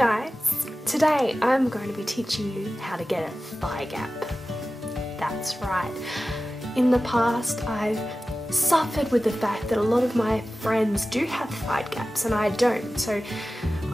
guys! Today I'm going to be teaching you how to get a thigh gap. That's right. In the past I've suffered with the fact that a lot of my friends do have thigh gaps and I don't. So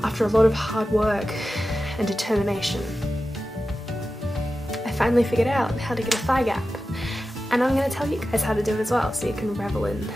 after a lot of hard work and determination, I finally figured out how to get a thigh gap. And I'm going to tell you guys how to do it as well so you can revel in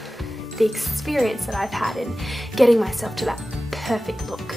the experience that I've had in getting myself to that perfect look.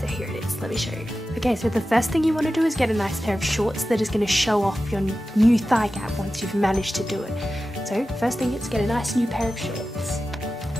So here it is, let me show you. Okay, so the first thing you want to do is get a nice pair of shorts that is going to show off your new thigh gap once you've managed to do it. So first thing is get a nice new pair of shorts.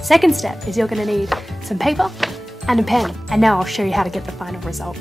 Second step is you're going to need some paper and a pen. And now I'll show you how to get the final result.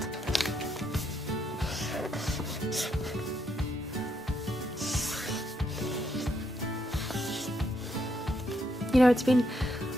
You know, it's been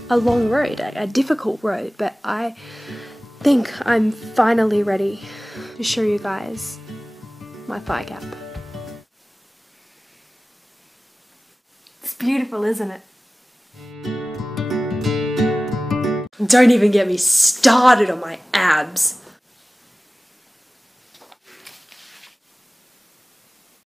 a long road, a difficult road, but I think I'm finally ready to show you guys my thigh gap. It's beautiful, isn't it? Don't even get me started on my abs.